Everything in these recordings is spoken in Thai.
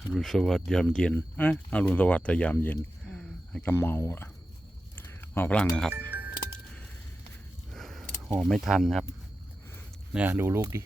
อรุณสวัสดิ์ยามเย็นเอะอรุณสวัสดิ์แต่ยามเย็นอืมไอ้กระเมาอะห่อฝรั่งนะครับห่อไม่ทันครับ เนี่ยดูลูกดิ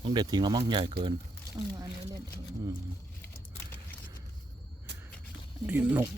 ต้องเด็ดทิ้งแล้วมั้งใหญ่เกินเอออันนี้เด็ดทิ้งอืมอันนี้นก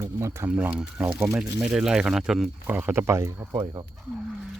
นกมาทำรัง เราก็ไม่ไม่ได้ไล่เขานะจนกว่าเขาจะไปก็ปล่อยเขาอืม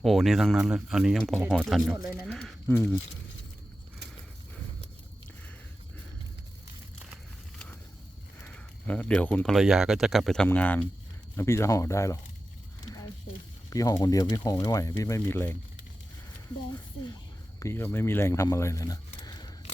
โอ้นี่ทั้งนั้นเลย อันนี้ยังพอห่อทันอเด็ดยู่ทิ้งหมดเลยนะเนี่ยอืมแล้ว เดี๋ยวคุณภรรยาก็จะกลับไปทำงาน แล้วพี่จะห่อได้เหรอ ได้สิพี่ห่อคนเดียวพี่ห่อไม่ไหว พี่ไม่มีแรง ได้สิ พี่ก็ไม่มีแรงทำอะไรเลยนะ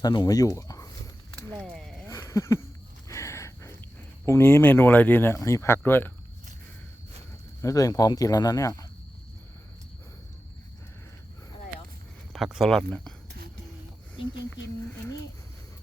ถ้าหนูไม่อยู่อะแหละพรุ่งนี้เมนูอะไรดีเนี่ยมีผักด้วยแล้วตัวเองพร้อมกินแล้วนะเนี่ย อะไรเหรอ ผักสลัดเนี่ย จริงๆกินไอ้นี่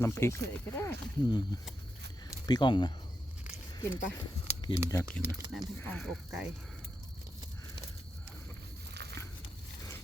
น้ำพริกเฉยๆก็ได้ อืมพี่ก้องนะ กินปะกินอยากกินนะน้ำพริกอ่องอกไก่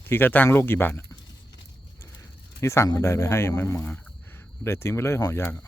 พี่ก็จ้างลูกกี่บาทอะนี่สั่งบันไดไปให้ยังไม่มาเด็ดทิ้งไปเลยห่อยากอะ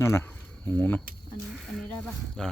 นั่นน่ะโอ้โหเนาะอันนี้อันนี้ได้ปะได้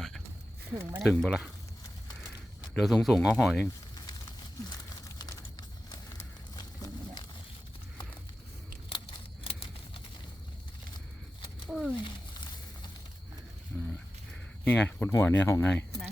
ถึงไหมถึเนี่ยงปะล่ะเดี๋ยวสูงสูงๆเขาห่อเองถึงไหมเนี่ยเอ้ย นี่ไงบนหัวเนี่ยห่อง่ายนะ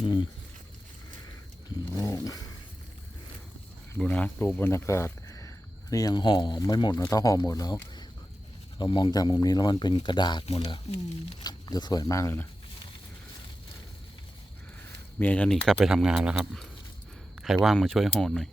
อืมโอ้ดูนะดูบรรยากาศนี่ยังห่อไม่หมดนะถ้าห่อหมดแล้ว เรามองจากมุมนี้แล้วมันเป็นกระดาษหมดเลยอืมจะสวยมากเลยนะเมียจะหนีกลับไปทำงานแล้วครับ ใครว่างมาช่วยห่อหน่อย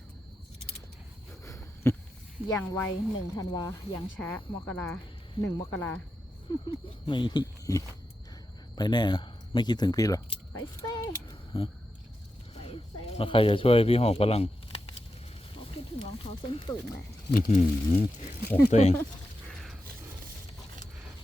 อย่างไวหนึ่งธันวาอย่างช้ามกราหนึ่งมกรา นี่ไปแน่เหรอไม่คิดถึงพี่เหรอ ไปเซ่ฮะไปเซ่แล้วใครจะช่วยพี่ห่อฝรั่งเขาคิดถึงรองเท้าส้นสูงแหละอือหือโอ้ตัวเอง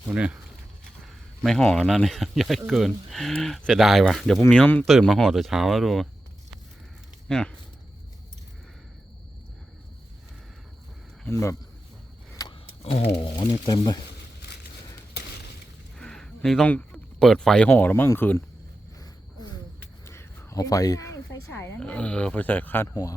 ดูเนี่ยไม่ห่อแล้วนะเนี่ยใหญ่เกิน เสียดายว่ะ เดี๋ยวพรุ่งนี้ต้องตื่นมาห่อแต่เช้าแล้วดู เนี่ย มันแบบ โอ้โห นี่เต็มเลย นี่ต้องเปิดไฟห่อแล้วมั้งกลางคืน เออเอาไฟ ม่ใช่ไฟฉายนั่นไงเออไฟใส่คาดหัว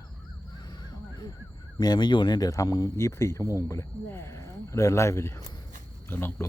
เอามาอีกเมียไม่อยู่เนี่ยเดี๋ยวทำยี่สิบสี่ชั่วโมงไปเลยแหละเดินไล่ไปดิเดี๋ยวลองดู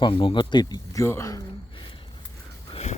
ฝั่งนู้นก็ติดอีกเยอะเออ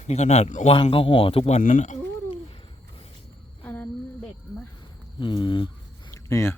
นี่ขนาดว่างก็ห่อทุกวันนั้นอะดูดูอันนั้นเด็ดมะอืม นี่ไง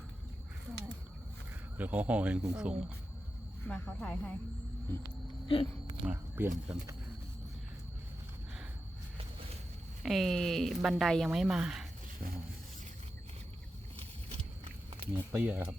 ใช่เดี๋ยวเขาห่อเองสูงเออมาเขาถ่ายให้ๆ มาเปลี่ยนกันไอ้บันไดยังไม่มาใช่เมียเตี้ยครับ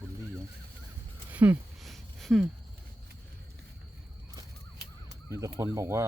บุลลี่นะหึหึมีแต่คนบอกว่า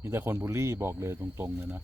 มีแต่คนบูลลี่บอกเลยตรงๆเลยนะ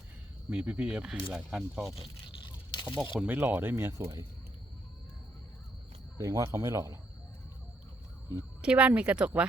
มีพี่พี่เอฟซีหลายท่านชอบอะเขาบอกคนไม่หล่อได้เมียสวยเองว่าเขาไม่หล่อหรอ ที่บ้านมีกระจกปะ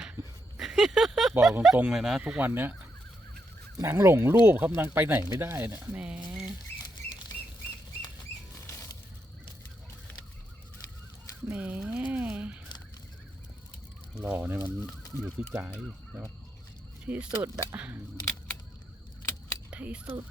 บอกตรงๆเลยนะ ทุกวันเนี้ยนางหลงรูปครับนางไปไหนไม่ได้เนี่ยแหมแหมหล่อเนี่ยมันอยู่ที่ใจใช่ปะที่สุดอะอืมที่สุด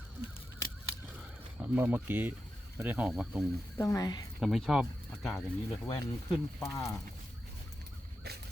เมื่อเมื่อกี้ไม่ได้หอบมาตรง ตรงไหน แต่ไม่ชอบอากาศอย่างนี้เลยแว่นขึ้นฟ้า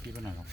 พี่ไปไหนหรอ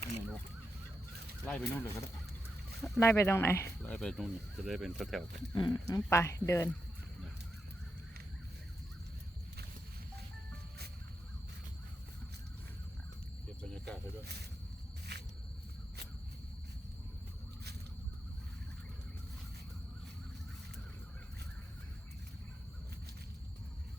ไปไหนลูกไล่ไปนู่นเลยก็ได้ไล่ไปตรงไหน ไล่ไปนู่นจะได้เป็นแถวๆไป อืมงั้นไปเดิน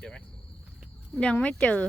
เห็นไหมเจอไหมยังไม่เจอ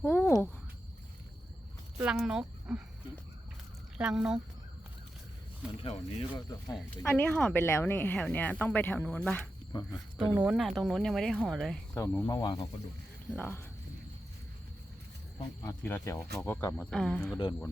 โอ้ลังนก ลังนกเหมือนแถวนี้ก็จะห่อไปเยะอันนี้ห่อไปแล้วนี่แถวเนี้ยต้องไปแถวนู้นปะอตรงนู้นน่ะ ตรงนู้นยังไม่ได้ห่อเลยแถวนู้นเมื่อวานเขาก็ดูเหรอ ต้องอาทีละแถวเราก็กลับมาตรงอ่านี้แล้วก็เดินวน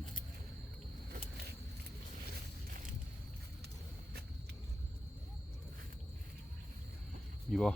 มีบ่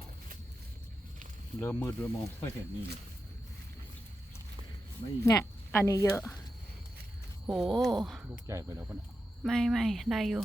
เริ่มมืดด้วยมองไม่เห็นนี่ไม่เนี่ย อันนี้เยอะ โห ลูกใหญ่ไปแล้วปะเนี่ยไม่ไม่ได้อยู่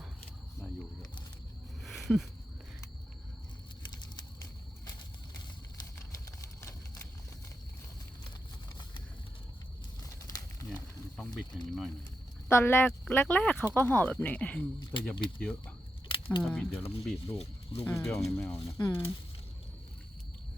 น่าอยู่เยอะเนี่ยมันต้องบิดอย่างนี้หน่อยตอนแรกแรกๆเขาก็ห่อแบบนี้ แต่อย่าบิดเยอะ อืถ้ามบิดเยอะแล้วมันบีบลูก ลูกไม่อืม เปรี้ยวอย่างนี้ไม่เอานะอืม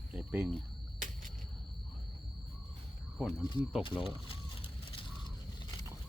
ใส่เป้งฝนมันเพิ่งตกแล้ว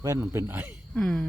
แว่นมันเป็นไออืม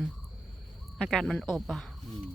อากาศมันอบอะ อืม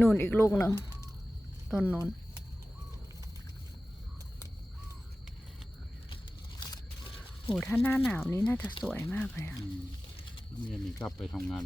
นู่นอีกลูกหนึ่งต้นนู้นโหถ้าหน้าหนาวนี้น่าจะสวยมากเลยอะอืมแล้วเมียหนีกลับไปทำงาน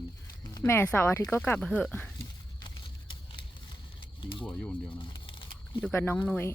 แม่เสาร์อาทิตย์ก็กลับเหอะ ทิ้งหัวอยู่คนเดียวนะอยู่กับน้องนุ้ย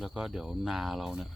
แล้วก็เดี๋ยวนาเราเนี่ย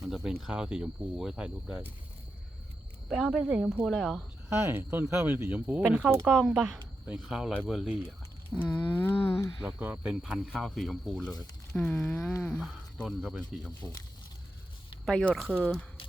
มันจะเป็นข้าวสีชมพูไว้ถ่ายรูปได้ ไปเอาเป็นสีชมพูเลยเหรอ ใช่ ต้นข้าวเป็นสีชมพูเป็นข้าวกล้องปะเป็นข้าวไรเบอร์รี่อะ อืมแล้วก็เป็นพันธุ์ข้าวสีชมพูเลย อืมต้นก็เป็นสีชมพู ประโยชน์คือ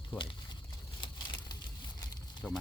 สวยจบไหม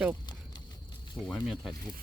จบ ปลูกให้เมียถ่ายรูป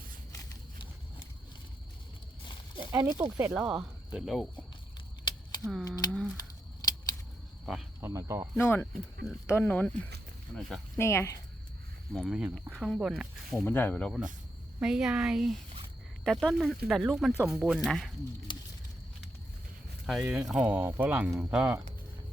อันนี้ปลูกเสร็จแล้วเหรอเสร็จแล้วอ่าไปต้นไหนต่อนู่น ต้นนู้น ต้นไหนจ๊ะนี่ไง มองไม่เห็นอะข้างบนอะโอ้มันใหญ่ไปแล้วป่ะน่ะไม่ใหญ่ แต่ต้นมันแต่ลูกมันสมบูรณ์นะ ใครห่อฝรั่งถ้า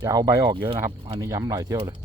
จะเอาใบออกเยอะนะครับ อันนี้ย้ำหลายเที่ยวเลย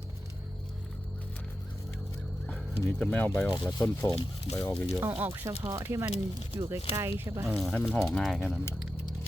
อันนี้จะไม่เอาใบออกแล้วต้นโสมใบออกเยอะเอาออกเฉพาะที่มันอยู่ใกล้ๆใช่ๆปะเออให้มันห่อง่ายแค่นั้น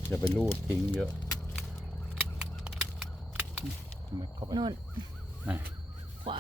อย่าไปรูดทิ้งเยอะเข้าไปนู่นไหนขวา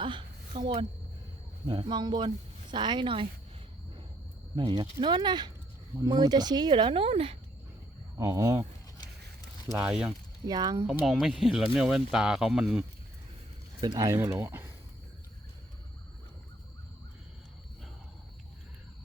ข้างบน ไหนมองบนซ้ายหน่อย ไหนอะนู่นนะ นมือจะดชี้อยู่แล้วนู่นนะอ๋อ ลายยัง ยังเขามองไม่เห็นแล้วเนี่ยแว่นตาเขามันเป็นไอหมดแล้วอะ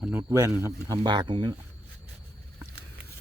มนุษย์แว่นครับทำบากตรงนี้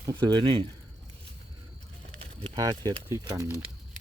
ต้องซื้อไอ้นี่ไอ้ผ้าเช็ดที่กัน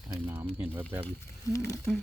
ไอ้น้ำเห็นแวบๆอยู่อืมอืม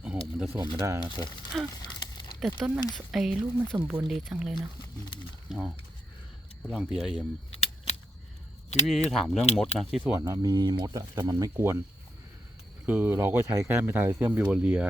โอ้โหมันจะสวมไม่ได้นะเธอแต่ต้นมันไอ้ลูกมันสมบูรณ์ดีจังเลยเนาะ อ๋อ ฝรั่งพีเอ็มพี่พี่ถามเรื่องมดนะที่สวนนะมีมดอะแต่มันไม่กวน คือเราก็ใช้แค่เมทาเซียมบิวเรีย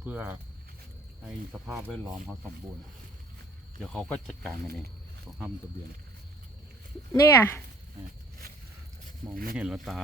เพื่อให้สภาพแวดล้อมเขาสมบูรณ์ เดี๋ยวเขาก็จัดการกันเองเขาห้ามตัวเบียน เนี่ย มองไม่เห็นแล้วตา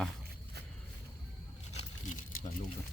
อืมใส่ลูกด้วย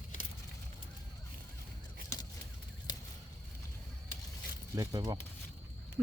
เล็กไปเปล่า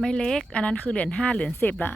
ไม่เล็ก อันนั้นคือเหรียญห้าเหรียญสิบละ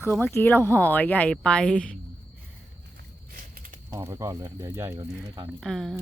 คือเมื่อกี้เราห่อใหญ่ไปอืมห่อไปก่อนเลย เดี๋ยวใหญ่กว่านี้ไม่ทันอีกเออ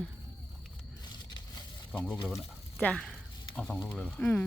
สองลูกเลยปะเนี่ยจ้ะเอาสองลูกเลยเหรออืม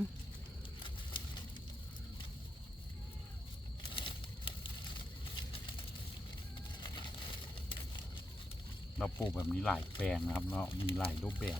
เราปลูกแบบนี้หลายแปลงนะครับเรามีหลายรูปแบบ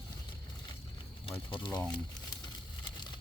ไว้ทดลอง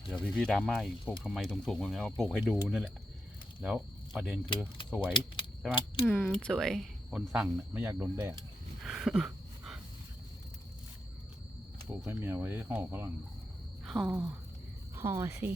เดี๋ยวพี่พี่ๆดราม่าอีกปลูกทำไมตรงสูงๆแบบนี้เอาปลูกให้ดูนั่นแหละ แล้วประเด็นคือสวยใช่ไหมอืม สวย คนสั่งเนี่ยไม่อยากโดนแดดปลูกให้เมียไว้ห่อฝรั่งห่อห่อสิ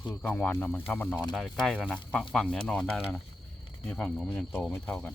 คือกลางวันนะมันเข้ามานอนได้ใกล้แล้วนะ ฝั่งฝั่งเนี้ยนอนได้แล้วนะ นี่ฝั่งโน้นมันยังโตไม่เท่ากัน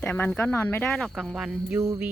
แต่มันก็นอนไม่ได้หรอกกลางวัน UV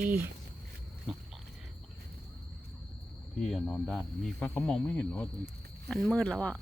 พี่อะนอนได้ มีฟ้าเขามองไม่เห็นหรอกว่าตัวเองมันมืดแล้วอะ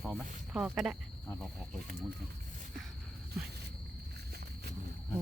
พอไหมพอก็ได้อะเราออกไปตรงนู้นกันโอ้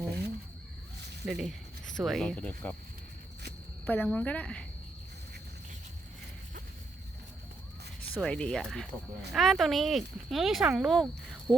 ดูดิสวย เราจะเดินกลับไปทางนู้นก็ได้ สวยดีอะ ที่ตกด้วย อ่าตรงนี้อีกนี่สองลูกโห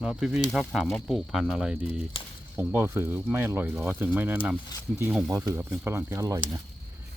แล้วพี่ๆชอบถามว่าปลูกพันธุ์อะไรดีหงเปาสือไม่อร่อยเหรอถึงไม่แนะนำจริงๆหงเปาสือเป็นฝรั่งที่อร่อยนะ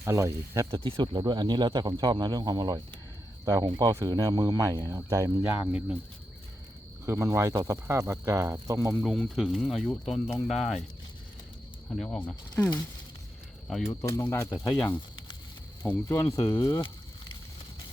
อร่อยแทบจะที่สุดแล้วด้วยอันนี้แล้วแต่ความชอบนะเรื่องความอร่อย แต่หงเปาสือเนี่ยมือใหม่อะใจมันยากนิดนึงคือมันไวต่อสภาพอากาศต้องบำรุงถึงอายุต้นต้องได้อันนี้เอาออกนะอืมอายุต้นต้องได้แต่ถ้าอย่างหงจ้วนสือ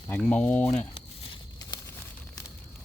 แตงโมเนี่ย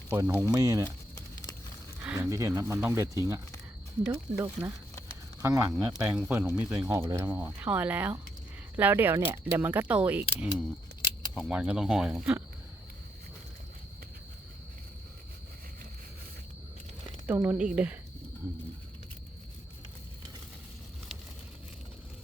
เปิ่นหงมี่เนี่ย อย่างที่เห็นนะมันต้องเด็ดทิ้งอะดกดกนะ ข้างหลังเนี่ยแปลงเปิ่นหงมี่ตัวเองห่อไปเลยใช่ไหมหอห่อแล้ว แล้วเดี๋ยวเนี่ยเดี๋ยวมันก็โตอีก อืมสองวันก็ต้องห่อตรงนู้นอีกเด้ออืม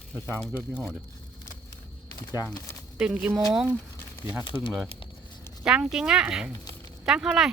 เมื่อเช้ามาช่วยพี่ห่อดิพี่จ้าง ตื่นกี่โมงทีห้าครึ่งเลยจังจริงอะเอ้ยจังเท่าไหร่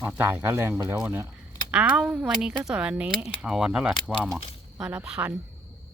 อ๋อจ่ายค่าแรงไปแล้ววันเนี้ยเอ้าวันนี้ก็ส่วนวันนี้ เอาวันเท่าไหร่ว่ามาวันละพัน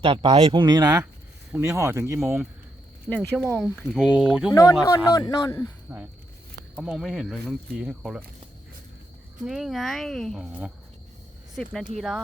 จัดไปพรุ่งนี้นะพรุ่งนี้ห่อถึงกี่โมงหนึ่งชั่วโมงโอ้โหชั่วโมนุ่งนละนุ่นพันุ่นนุ่นไหนเขามองไม่เห็นเลยต้องชี้ให้เขาแล้วนี่ไงอ๋อสิบนาทีแล้ว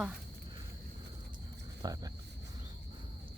ใส่ไป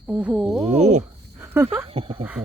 โอ้โหโอ้โหโอ้โห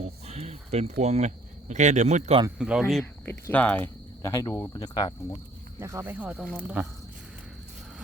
เป็นพวงเลยโอเค เดี๋ยวมืดก่อนเรารีบปิดคลิปจ่ายจะให้ดูบรรยากาศตรงนู้นเดี๋ยวเขาไปห่อตรงนู้นด้วยอะ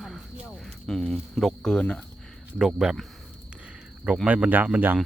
มันเที่ยว อืมดกเกินอะดกแบบ ดกไม่บรรยะบรรยัง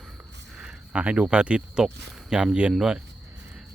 อะให้ดูพระอาทิตย์ตกยามเย็นด้วย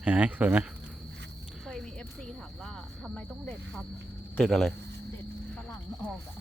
เห็นไหมสวยไหมเคยมี FC ถามว่าทำไมต้องเด็ดครับ เด็ดอะไร เด็ดฝรั่งออกอะ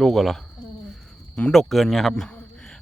ลูกอะเหรอเออมันดกเกินไงครับ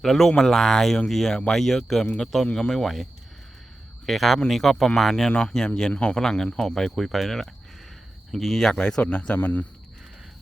แล้วลูกมันลายบางทีอะไว้เยอะเกินมันก็ต้นมันก็ไม่ไหวโอเคครับวันนี้ก็ประมาณเนี้ยเนาะยามเย็นห่อฝรั่งกันห่อไปคุยไปนั่นแหละจริงๆอยากไลฟ์สดนะแต่มัน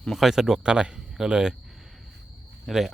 ไม่ค่อยสะดวกเท่าไหร่ก็เลยนี่แหละ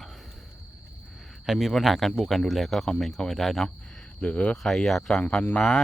ใครมีปัญหาการปลูกการดูแลก็คอมเมนต์เข้าไว้ได้เนาะหรือใครอยากสั่งพันไม้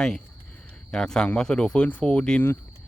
อยากสั่งวัสดุฟื้นฟูดิน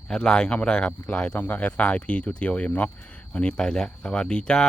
แอดไลน์เข้ามาได้ครับไลน์ต้องก็แอดไซน์พีจูทีโอเอ็มเนาะวันนี้ไปแล้ว สวัสดีจ้า